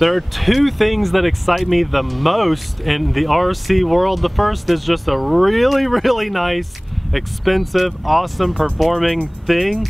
There are two things that excite me the most in the RC world. The first is just a really, really nice, expensive, awesome performing thing.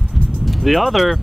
The other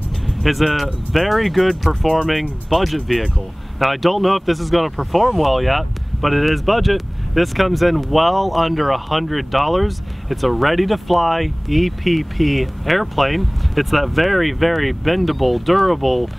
is a very good performing budget vehicle. Now I don't know if this is gonna perform well yet, but it is budget. This comes in well under a $100. It's a ready to fly EPP airplane. It's that very, very bendable, durable,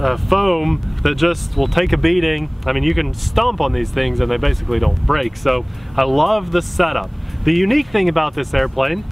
uh, foam that just will take a beating. I mean, you can stomp on these things and they basically don't break. So I love the setup. The unique thing about this airplane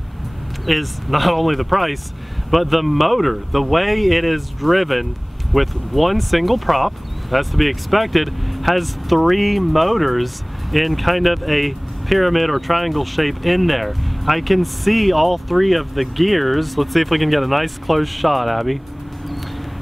is not only the price, but the motor, the way it is driven with one single prop, as to be expected, has three motors in kind of a pyramid or triangle shape in there. I can see all three of the gears. Let's see if we can get a nice close shot, Abby.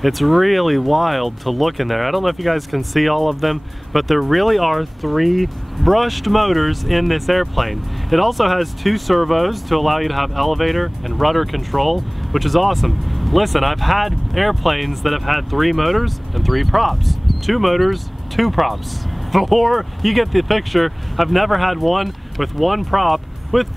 It's really wild to look in there. I don't know if you guys can see all of them, but there really are three brushed motors in this airplane. It also has two servos to allow you to have elevator and rudder control, which is awesome. Listen, I've had airplanes that have had three motors and three props. Two motors, two props. Four, you get the picture. I've never had one with one prop with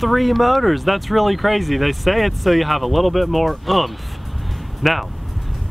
three motors. That's really crazy. They say it's so you have a little bit more oomph. Now,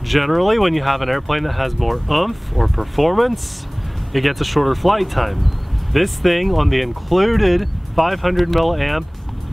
Generally, when you have an airplane that has more oomph or performance, it gets a shorter flight time. This thing on the included 500 milliamp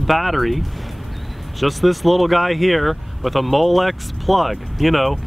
battery, just this little guy here with a Molex plug, you know,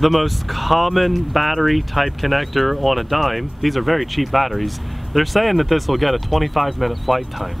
the most common battery type connector on a dime. These are very cheap batteries. They're saying that this will get a 25 minute flight time.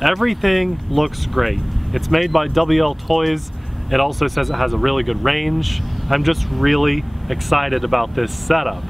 Everything looks great. It's made by WL Toys. It also says it has a really good range. I'm just really excited about this setup.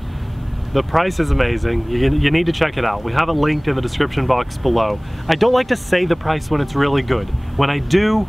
The price is amazing. You, you, need to check it out. We have it linked in the description box below. I don't like to say the price when it's really good. When I do,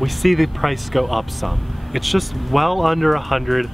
we see the price go up some. It's just well under a hundred.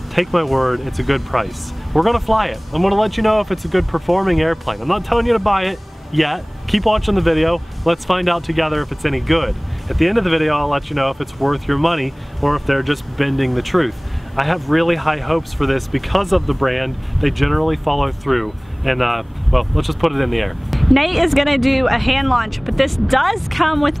Take my word, it's a good price. We're gonna fly it. I'm gonna let you know if it's a good performing airplane. I'm not telling you to buy it yet. Keep watching the video. Let's find out together if it's any good. At the end of the video, I'll let you know if it's worth your money or if they're just bending the truth. I have really high hopes for this because of the brand. They generally follow through. And uh, well, let's just put it in the air. Nate is gonna do a hand launch, but this does come with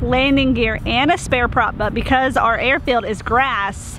landing gear and a spare prop, but because our airfield is grass,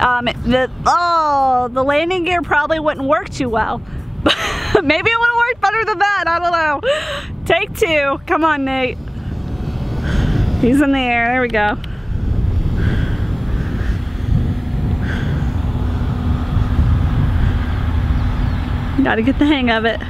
um, the, oh, the landing gear probably wouldn't work too well. Maybe it would have worked better than that, I don't know. Take two, come on Nate. He's in the air, there we go. Gotta get the hang of it.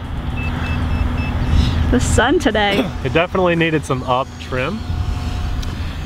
The sun today. It definitely needed some up trim.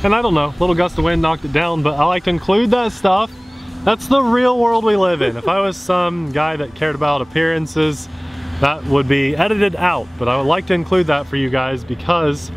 And I don't know, little gust of wind knocked it down, but I like to include that stuff. That's the real world we live in. if I was some guy that cared about appearances, that would be edited out. But I would like to include that for you guys because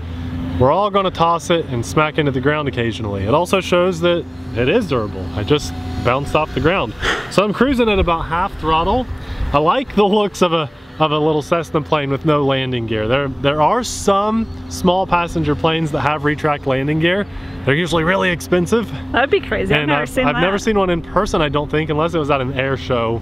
we're all gonna toss it and smack into the ground occasionally. It also shows that it is durable. I just bounced off the ground. So I'm cruising at about half throttle. I like the looks of a of a little Cessna plane with no landing gear. There, there are some small passenger planes that have retract landing gear. They're usually really expensive. That'd be crazy, I've never I've, seen I've that. never seen one in person, I don't think, unless it was at an air show.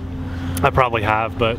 I probably have, but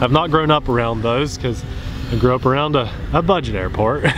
I've not grown up around those because I grew up around a, a budget airport.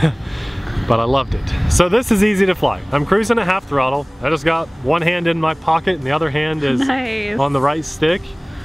but I loved it. So this is easy to fly. I'm cruising at half throttle. I just got one hand in my pocket and the other hand is nice. on the right stick.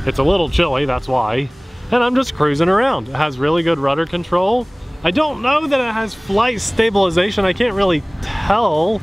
It's a little chilly, that's why. And I'm just cruising around. It has really good rudder control. I don't know that it has flight stabilization. I can't really tell.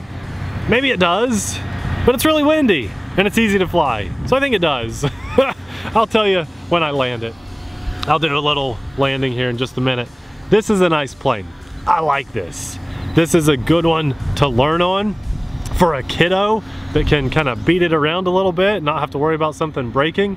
Maybe it does, but it's really windy and it's easy to fly. So I think it does. I'll tell you when I land it. I'll do a little landing here in just a minute. This is a nice plane. I like this. This is a good one to learn on for a kiddo that can kind of beat it around a little bit, not have to worry about something breaking.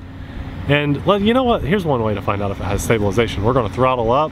And let, you know what, here's one way to find out if it has stabilization. We're gonna throttle up.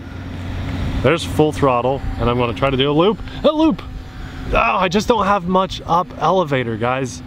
There's full throttle, and I'm gonna try to do a loop. A loop! Oh, I just don't have much up elevator, guys.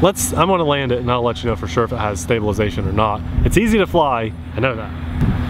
Let's, I'm gonna land it and I'll let you know for sure if it has stabilization or not. It's easy to fly, I know that.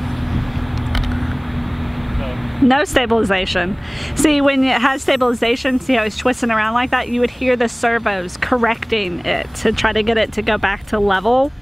No stabilization. See, when it has stabilization, see how it's twisting around like that? You would hear the servos correcting it to try to get it to go back to level.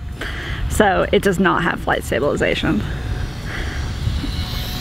So it does not have flight stabilization.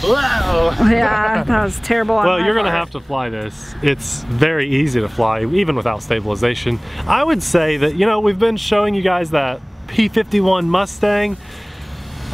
Whoa. Yeah, that was terrible. Well, you're gonna have to fly this. It's very easy to fly, even without stabilization. I would say that, you know, we've been showing you guys that P51 Mustang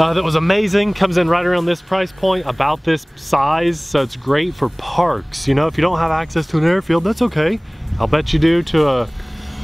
uh, that was amazing. Comes in right around this price point, about this size. So it's great for parks. You know, if you don't have access to an airfield, that's okay. I'll bet you do to a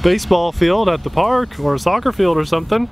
baseball field at the park or a soccer field or something.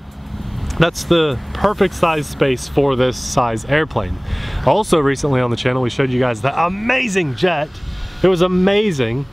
That's the perfect size space for this size airplane. Also recently on the channel, we showed you guys the amazing jet. It was amazing.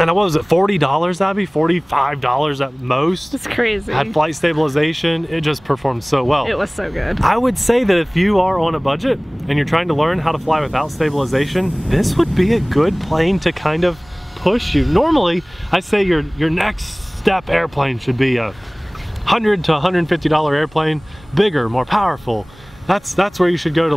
And what was it, $40, Abby? $45 at most. It's crazy. Had flight stabilization. It just performed so well. It was so good. I would say that if you are on a budget and you're trying to learn how to fly without stabilization, this would be a good plane to kind of push you. Normally, I say your your next step airplane should be a 100 to 150 dollar airplane, bigger, more powerful. That's that's where you should go to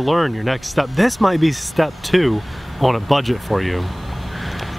learn your next step. This might be step 2 on a budget for you.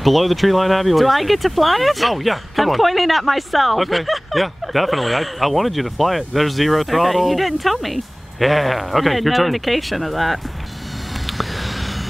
Below the tree line, Abby? Do I get to fly it? Oh yeah, come I'm on. pointing at myself. Okay, yeah, definitely. I, I wanted you to fly it. There's zero Okay, throttle. you didn't tell me. Yeah, Okay, I had your no turn. indication of that.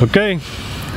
Okay,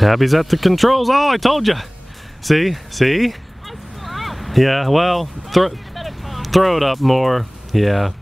Abby's at the controls. Oh, I told you. See, see? Yeah, well, throw throw it up more. Yeah.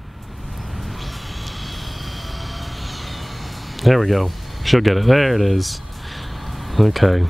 There we go. She'll get it. There it is. Okay.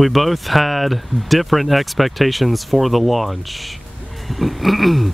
We both had different expectations for the launch. I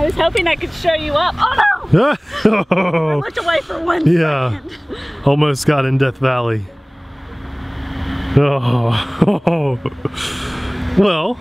was hoping I could show you up. Oh no! I oh, looked away for one Yeah. second. almost got in Death Valley. Oh, well,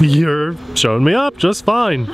you're showing me up just fine.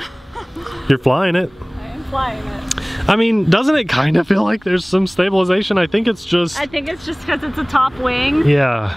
You're flying it. I am flying it. I mean, doesn't it kind of feel like there's some stabilization? I think it's just, I think it's just because it's a top wing. yeah,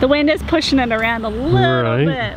The wind is pushing it around a little Right. bit.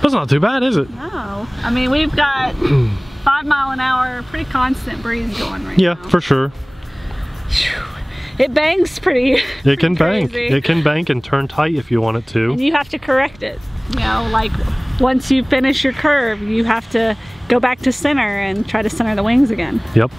but it's not too bad, is it? No. I mean, we've got five mile an hour, pretty constant breeze going right Yeah, now. for sure. It bangs pretty. It can bank. crazy. It can bank and turn tight if you want it and to. you have to correct it. You know, like once you finish your curve, you have to go back to center and try to center the wings again. Yep.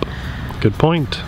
Good point.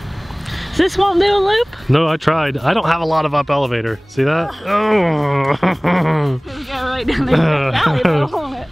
So this won't do a loop? No, I tried. I don't have a lot of up elevator. See that? Oh. Here we go right down there. Valley, though.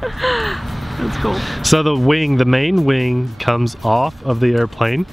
That's cool. So the wing, the main wing comes off of the airplane.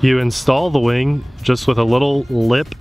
You install the wing just with a little lip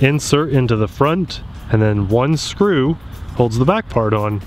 insert into the front and then one screw holds the back part on.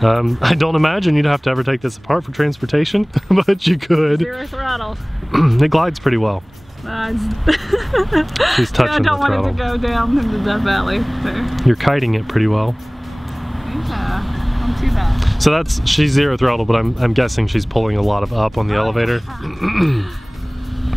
Um, I don't imagine you'd have to ever take this apart for transportation, but you could. Zero throttle. it glides pretty well. Uh, She's I don't the want it to go down into Death Valley. There. You're kiting it pretty well. Yeah, not too bad. So that's, she's zero throttle, but I'm, I'm guessing she's pulling a lot of up on the elevator.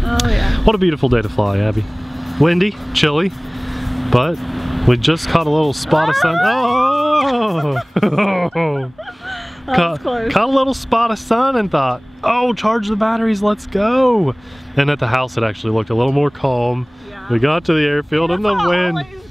Oh yeah. What a beautiful day to fly, Abby. Windy, chilly, but we just caught a little spot of sun. Oh! Caught, caught a little spot of sun and thought, oh, charge the batteries, let's go. And at the house, it actually looked a little more calm. Yeah. We got to the airfield and the That's how it wind.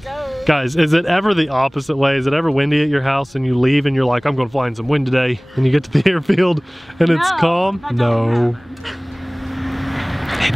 Guys, is it ever the opposite way? Is it ever windy at your house and you leave and you're like, I'm going to fly in some wind today? And you get to the airfield and it's calm? No. happen.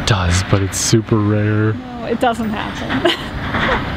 It does, but it's super rare. No, it doesn't happen.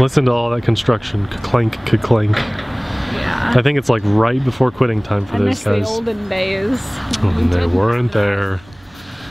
Listen to all that construction. Clank, clank. yeah. I think it's like right before quitting time for I those miss the guys. olden days. Oh, they weren't there.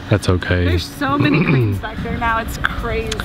That's okay. There's so many cranes back there now. It's crazy.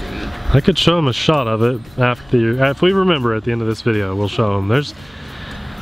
I could show them a shot of it after, if we remember at the end of this video, we'll show them. There's,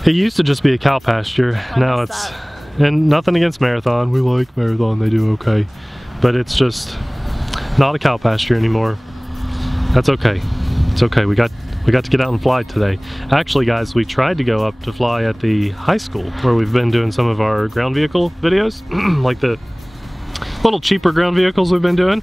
it used to just be a cow pasture. now it's, and nothing against Marathon. We like Marathon, they do okay. But it's just not a cow pasture anymore. That's okay. It's okay. We got we got to get out and fly today. Actually, guys, we tried to go up to fly at the high school where we've been doing some of our ground vehicle videos, like the little cheaper ground vehicles we've been doing.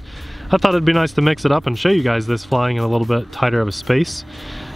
I thought it'd be nice to mix it up and show you guys this flying in a little bit tighter of a space.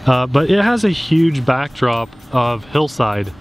Uh, but it has a huge backdrop of hillside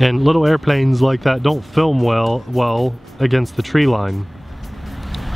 and little airplanes like that don't film well well against the tree line.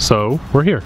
So we're here.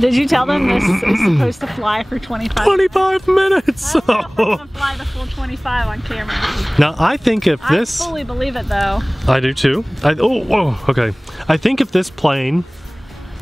Did you tell them this is supposed to fly for 25 25 minutes! I if I'm gonna fly the full 25 on camera. now I think if I this I fully believe it though. I do too. I, oh, whoa, okay. I think if this plane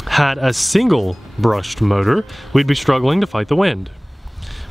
had a single brushed motor, we'd be struggling to fight the wind.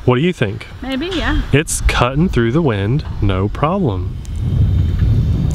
What do you think? Maybe, yeah. It's cutting through the wind, no problem.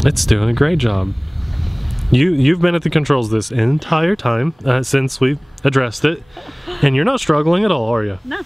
It's doing a great job. You you've been at the controls this entire time uh, since we've addressed it, and you're not struggling at all, are you? No.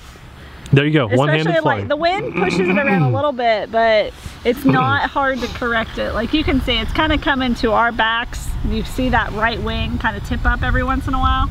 There you go, one-handed like the wind pushes it around a little bit, but it's not hard to correct it. Like you can see, it's kind of coming to our backs. You see that right wing kind of tip up every once in a while.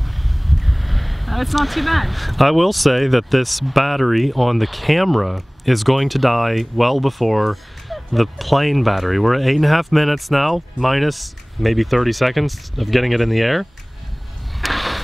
Uh, it's not too bad. I will say that this battery on the camera is going to die well before the plane battery. We're at eight and a half minutes now, minus maybe 30 seconds of getting it in the air.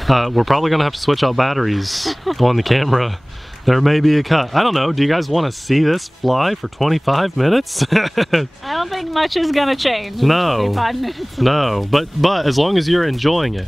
Uh, we're probably gonna have to switch out batteries on the camera. There may be a cut. I don't know. Do you guys want to see this fly for 25 minutes? I don't think much is gonna change. in No. 25 minutes. No, but but as long as you're enjoying it,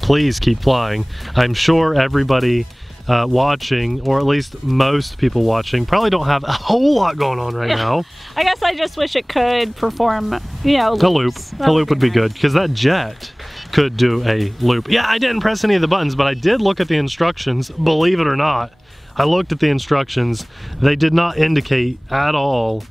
please keep flying. I'm sure everybody uh, watching, or at least most people watching, probably don't have a whole lot going on right now. I guess I just wish it could perform, you know, A loop, loops. a That loop would be nice. good because that jet could do a loop. Yeah, I didn't press any of the buttons, but I did look at the instructions. Believe it or not, I looked at the instructions. They did not indicate at all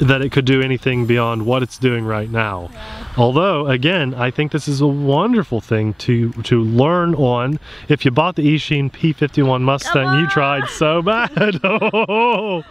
that it could do anything beyond what it's doing right now. Although, again, I think this is a wonderful thing to to learn on. If you bought the Eachine P51 Mustang, you tried so bad. Oh,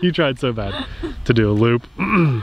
you tried so bad to do a loop.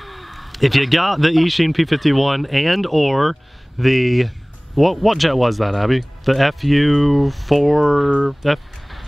if you got the Eachine P51 and or the what what jet was that, Abby? The FU4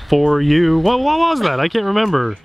F4U. What what was that? I can't remember.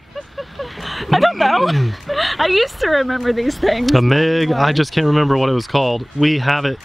I don't know. I used to remember these things. A MiG, I just can't remember what it was called. We have it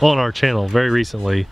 on our channel very recently.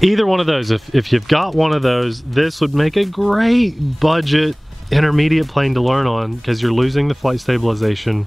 Either one of those, if, if you've got one of those, this would make a great budget intermediate plane to learn on because you're losing the flight stabilization,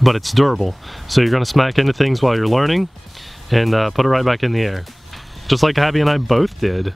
but it's durable. So you're gonna smack into things while you're learning and uh, put it right back in the air. Just like Abby and I both did.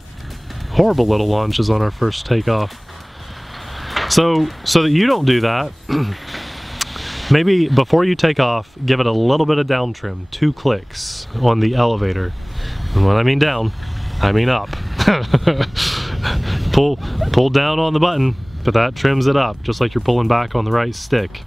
Horrible little launches on our first takeoff. So, so that you don't do that, maybe before you take off, give it a little bit of down trim, two clicks on the elevator. And when I mean down, I mean up. pull, pull down on the button, but that trims it up, just like you're pulling back on the right stick.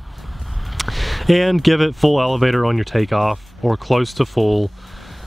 And give it full elevator on your takeoff, or close to full,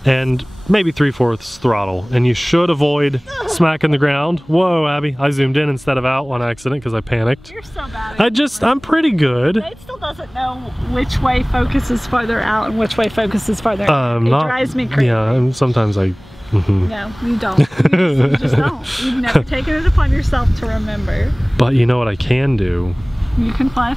and maybe three-fourths throttle. And you should avoid smacking the ground. Whoa, Abby, I zoomed in instead of out on accident because I panicked. You're so bad. I just, I'm pretty good. It still doesn't know which way focus is farther out and which way focus is farther Um, in. It not, drives me crazy. Yeah, and sometimes I. mhm. No, you don't. You just, you just don't. You've never taken it upon yourself to remember. But you know what I can do? You can fly a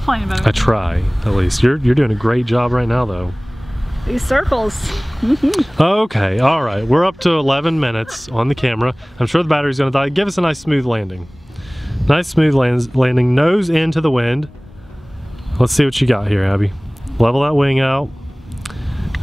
plane better. I try, at least. You're you're doing a great job right now, though. These circles. Okay, all right. We're up to 11 minutes on the camera. I'm sure the battery's gonna die. Give us a nice smooth landing. Nice smooth lands, landing, nose into the wind. Let's see what you got here, Abby. Level that wing out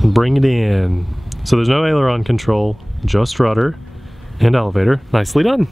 and bring it in. So there's no aileron control, just rudder and elevator. Nicely done.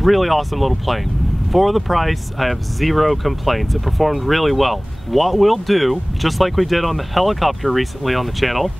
Really awesome little plane. For the price, I have zero complaints. It performed really well. What we'll do, just like we did on the helicopter recently on the channel,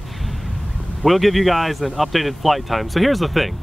we'll give you guys an updated flight time. So here's the thing.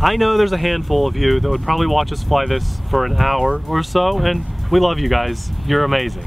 I know there's a handful of you that would probably watch us fly this for an hour or so, and we love you guys. You're amazing.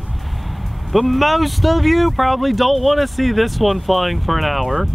But most of you probably don't want to see this one flying for an hour.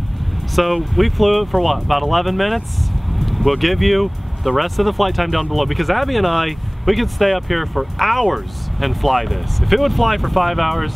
So we flew it for what, about 11 minutes? We'll give you the rest of the flight time down below because Abby and I, we could stay up here for hours and fly this. If it would fly for five hours,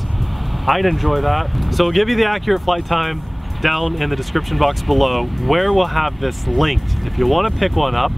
I'd enjoy that. So we'll give you the accurate flight time down in the description box below where we'll have this linked. If you want to pick one up,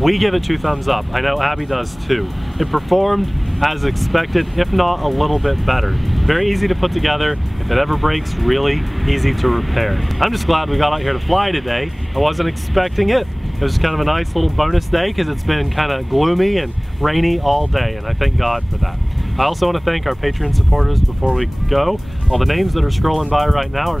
we give it two thumbs up. I know Abby does too. It performed as expected, if not a little bit better. Very easy to put together. If it ever breaks, really easy to repair. I'm just glad we got out here to fly today. I wasn't expecting it. It was kind of a nice little bonus day because it's been kind of gloomy and rainy all day, and I thank God for that. I also want to thank our Patreon supporters before we go. All the names that are scrolling by right now are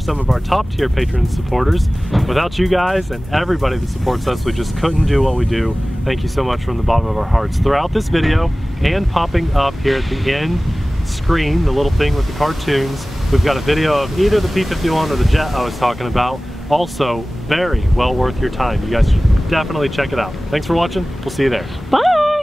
some of our top tier Patreon supporters. Without you guys and everybody that supports us, we just couldn't do what we do. Thank you so much from the bottom of our hearts. Throughout this video and popping up here at the end screen, the little thing with the cartoons, we've got a video of either the P-51 or the jet I was talking about. Also, very well worth your time. You guys should definitely check it out. Thanks for watching. We'll see you there. Bye.